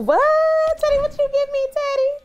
What? Teddy, what you give me, Teddy?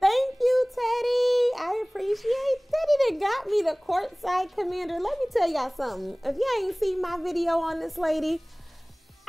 Thank you, Teddy. I appreciate Teddy that got me the courtside commander. Let me tell y'all something. If you ain't seen my video on this lady,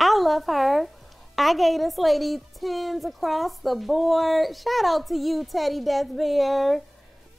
I love her. I gave this lady tens across the board. Shout out to you, Teddy Deathbear.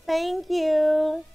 Thank you.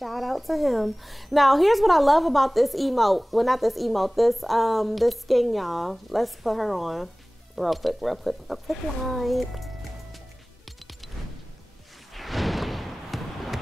Shout out to him. Now, here's what I love about this emote. Well, not this emote. This um this skin, y'all. Let's put her on real quick, real quick, real quick, like.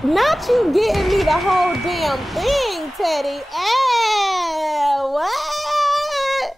Not you getting me the whole damn thing, Teddy. Hey, what?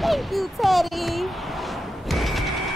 Thank you, Teddy.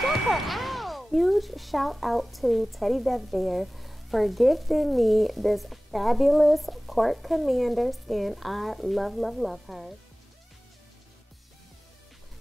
Check her out. Huge shout out to Teddy Deathbear for gifting me this fabulous Court Commander skin. I love, love, love her.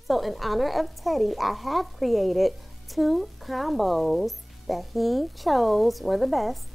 So in honor of Teddy, I have created two combos that he chose were the best.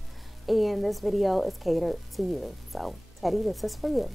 And this video is catered to you. So Teddy, this is for you.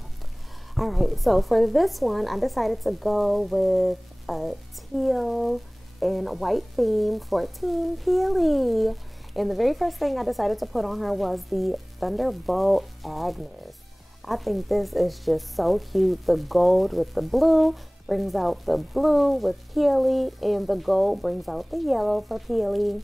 All right, so for this one, I decided to go with a teal and white theme for Team Peely. And the very first thing I decided to put on her was the Thunderbolt Aegis. I think this is just so cute. The gold with the blue brings out the blue with Peely, and the gold brings out the yellow for Peely.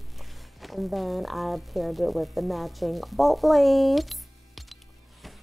And then I paired it with the matching bolt blades.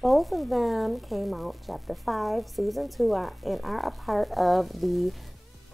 Both of them came out chapter 5, season 2, uh, and are a part of the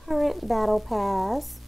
current battle pass.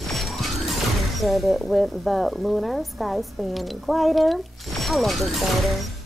I paired it with the Lunar Sky Span glider. I love this glider.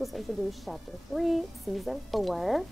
Was introduced chapter 3, season 4.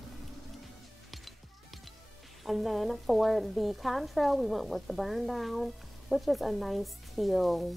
And then for the contrail, we went with the burn down, which is a nice teal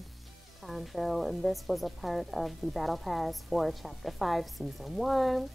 contrail. And this was a part of the battle pass for chapter 5, season 1.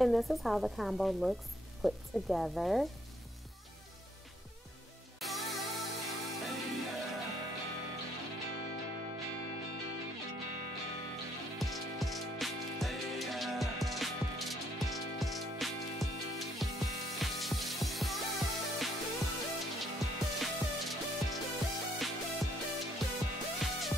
And this is how the combo looks put together.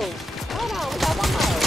Hold on, we got one more.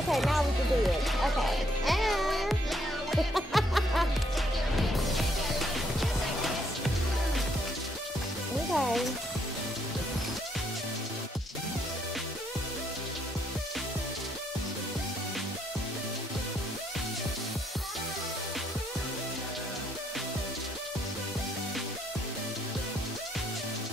Okay, now we can do it. Okay. Ah.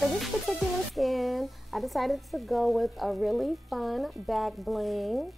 For this particular skin, I decided to go with a really fun back bling,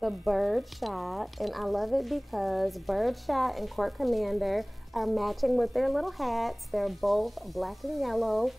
the Bird Shot. And I love it because Bird Shot and Court Commander are matching with their little hats. They're both black and yellow,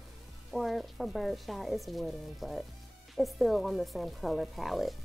or for Bird Shot, it's wooden, but it's still on the same color palette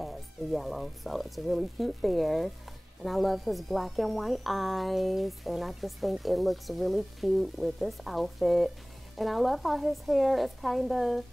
as the yellow. So it's really cute there. And I love his black and white eyes. And I just think it looks really cute with this outfit. And I love how his hair is kind of,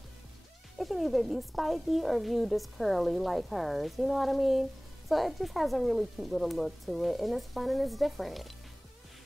it can either be spiky or viewed as curly like hers. You know what I mean? So it just has a really cute little look to it. And it's fun and it's different.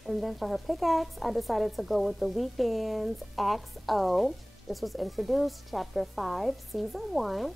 And then for her pickaxe, I decided to go with the Weeknd's Axe O. This was introduced chapter 5, season 1.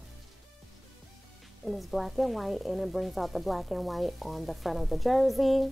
And it's black and white, and it brings out the black and white on the front of the jersey.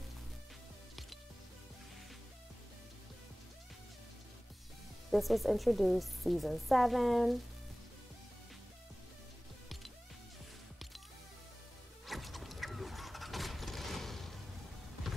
This was introduced season 7.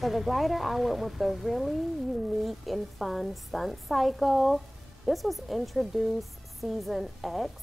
For the glider, I went with a really unique and fun stunt cycle. This was introduced season X.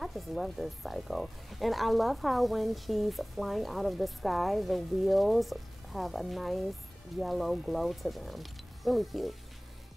I just love this cycle. And I love how when she's flying out of the sky, the wheels have a nice yellow glow to them. Really cute.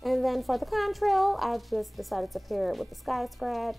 And then for the contrail, I just decided to pair it with the Sky Scratch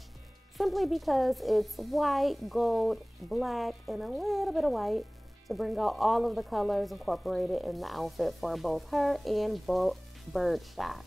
simply because it's white, gold, black, and a little bit of white to bring out all of the colors incorporated in the outfit for both her and both Birdshot.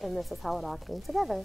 And this is how it all came together.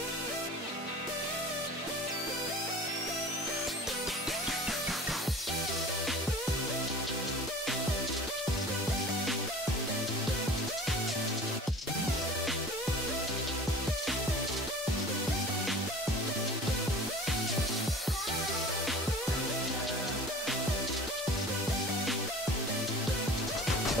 Oh.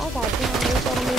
I got somebody.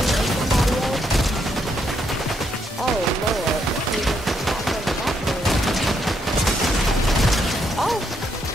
Oh, Lord. Oh.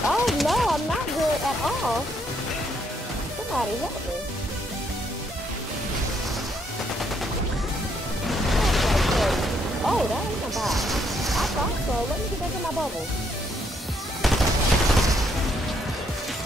Oh, no, I'm not good at all. Somebody help me. Oh, that ain't a bot. I thought so. Let me get back in my bubble.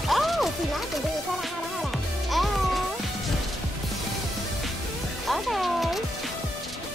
Oh, see, now I can do it. On, hold on. Ah. Okay.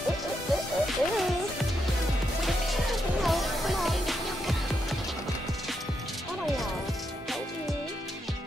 Ooh, ooh, ooh, ooh. Help.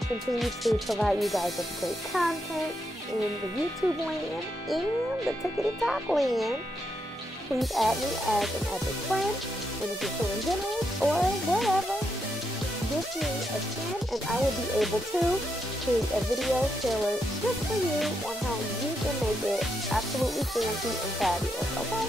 Continue to provide you guys with great content in the YouTube land and the Tickety Talk land. Please add me as an epic friend in the Victorian Generals or wherever give me a skin and I will be able to create a video tailored just for you on how you can make it absolutely fancy and fabulous, okay?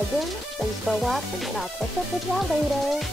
Again, thanks for watching and I'll catch up with y'all later.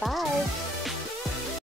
Bye-bye.